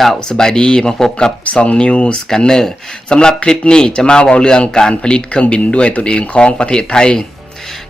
เจ้าสบายดีมาพบกับซองนิวสกันเนอร์สำหรับคลิปนี้จะมาเว้าเรื่องการผลิตเครื่องบินด้วยตนเองของประเทศไทย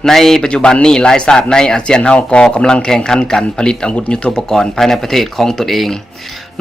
ในปัจจุบันนี้หลายชาติในอาเซียนเฮาก็กำลังแข่งขันกันผลิตอาวุธยุทโธปกรณ์ภายในประเทศของตนเอง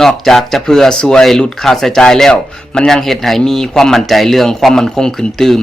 นอกจากจะเพื่อช่วยลดค่าใช้จ่ายแล้ว มันยังเฮ็ดให้มีความมั่นใจเรื่องความมั่นคงขึ้นตืม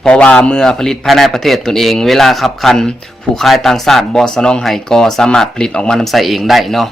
เพราะว่าเมื่อผลิตภายในประเทศตนเอง เวลาขับคัน ผู้ขายต่างชาติบ่สนองให้ก็สามารถผลิตออกมานำใช้เองได้เนาะ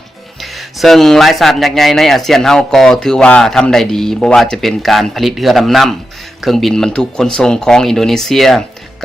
ซึ่งหลายสัตว์ยักษ์ใหญ่ในอาเซียนเฮาก็ถือว่าทำได้ดีบ่ว่าจะเป็นการผลิตเรือดำน้ำเครื่องบินบรรทุกขนส่งของอินโดนีเซีย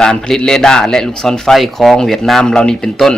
การผลิตเรดาร์และลูกศรไฟของเวียดนามเหล่านี้เป็นต้น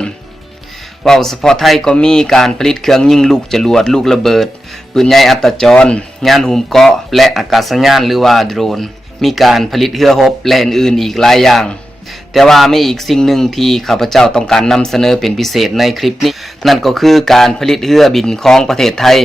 ว้าเฉพาะไทยก็มีการผลิตเครื่องยิงลูกจรวดลูกระเบิด ปืนใหญ่อัตจรยานหุมเกาะ และอากาศยานหรือว่าโดรน มีการผลิตเรือรบและอื่นๆอีกหลายอย่าง แต่ว่าไม่อีกสิ่งหนึ่งที่ข้าพเจ้าต้องการนำเสนอเป็นพิเศษในคลิปนี้ นั่นก็คือการผลิตเรือบินของประเทศไทย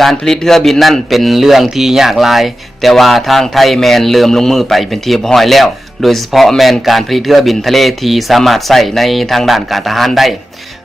การผลิตเรือบินนั่นเป็นเรื่องที่ยากลาย แต่ว่าทางไทยแมนเริ่มลงมือไปเป็นที่เรียบร้อยแล้ว โดยเฉพาะแมนการผลิตเรือบินทะเลที่สามารถใช้ในทางด้านการทหารได้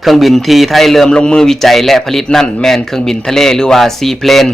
เครื่องบินที่ไทยเริ่มลงมือวิจัยและผลิตนั่นแมนเครื่องบินทะเลหรือว่าซีเพลน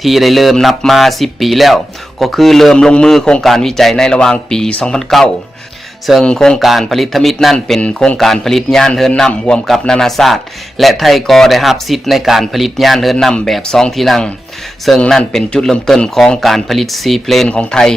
ที่ได้เริ่มนับมา 10 ปีแล้ว ก็คือเริ่มลงมือโครงการวิจัยในระหว่างปี 2009 ซึ่งโครงการผลิตธมิตรนั่นเป็นโครงการผลิตยานเฮิรนนำรวมกับนานาชาติและไทยก็ได้รับสิทธิ์ในการผลิตยานเฮิรนนำแบบสองที่นั่ง ซึ่งนั่นเป็นจุดเริ่มต้นของการผลิตซีเพลนของไทย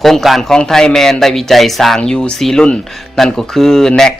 โครงการของไทยแมนได้วิจัยสร้างยู่4รุ่น นั่นก็คือแนก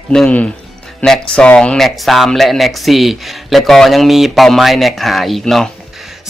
1แนก2แนก3และแนก4และก็ยังมีเป้าหมายแนก5อีกเนาะ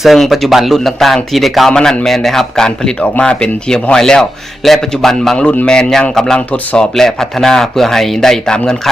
ซึ่งปัจจุบันรุ่นต่างๆ ที่ได้กล่าวมานั่นแมนได้รับ การผลิตออกมาเป็นเทียบห้อยแล้ว และปัจจุบันบางรุ่นแมนยังกำลังทดสอบและพัฒนาเพื่อให้ได้ตามเงื่อนไข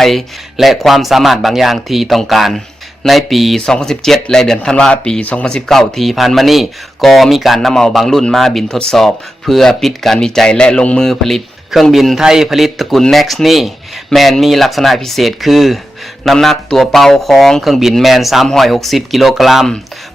และความสามารถบางอย่างที่ต้องการในปี 2017 และเดือนธันวาปี 2019 ที่ผ่านมานี้ก็มีการนำเอาบางรุ่นมาบินทดสอบ เพื่อปิดการวิจัยและลงมือผลิต เครื่องบินไทยผลิตตระกูล Next นี่แมนมีลักษณะพิเศษคือ น้ำหนักตัวเป่าของเครื่องบินแมน 360 กิโลกรัม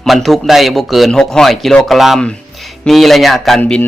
บรรทุกได้บ่เกิน 600 กิโลกรัม มีระยะการบิน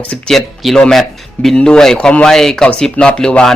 567 กิโลเมตร บินด้วยความไว 90 นอตหรือว่า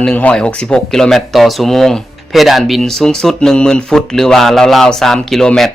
166 กิโลเมตรต่อชั่วโมง เพดานบินสูงสุด 10,000 ฟุต หรือว่าราวๆ 3 กิโลเมตร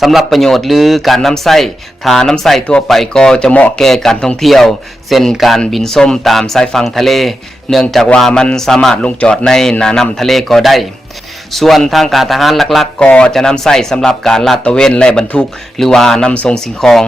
สำหรับประโยชน์หรือการนำไส้ถ้าน้ำไส้ทั่วไปก็จะเหมาะแก่การท่องเที่ยวเช่นการบินส้มตามสายฝั่งทะเล เนื่องจากว่ามันสามารถลงจอดในหนาน้ำทะเลก็ได้ ส่วนทางการทหารหลักๆก็จะนำไส้สำหรับการลาดตระเวนและบรรทุก หรือว่านำส่งสิ่งของ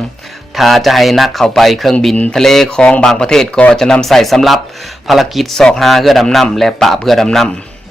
ถ้าจะให้นักเข้าไปเครื่องบินทะเลของบางประเทศก็จะนำใส่สำหรับภารกิจสอกหาเพื่อดำน้ำและปราเพื่อดำน้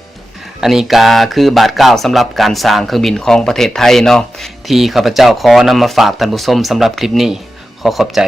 ำอันนี้ก็คือบาทเก้าสำหรับการสร้างเครื่องบินของประเทศไทยเนาะที่ข้าพเจ้าขอนำมาฝากท่านผู้ชมสำหรับคลิปนี้ ขอขอบใจ